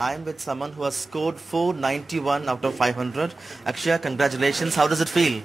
I'm with someone who has scored 491 out of 500. Akshaya, congratulations. How does it feel?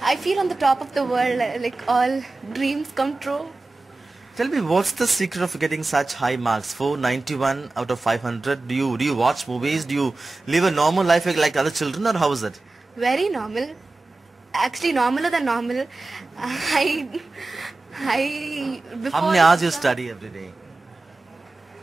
I feel on the top of the world, uh, like all dreams come true. Tell me, what's the secret of getting such high marks? 491 out of 500. Do you do you watch movies? Do you live a normal life like other children, or how is it? Very normal. Actually, normaler than normal. I, I before. How many hours you study every day?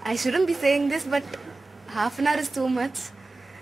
I shouldn't be saying this, but half an hour is too much.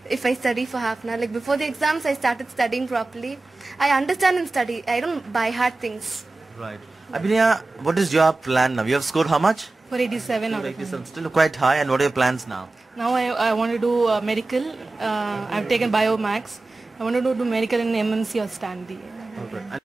If I study for half an hour, like before the exams, I started studying properly. I understand and study. I don't buy hard things. Right. Abhinaya, what is your plan now? You have scored how much? 487 out of 487. Still quite high. And what are your plans now? Now I, I want to do uh, medical. Uh, I've taken Biomaths. I want to do, do medical in MMC or Stanley. Okay.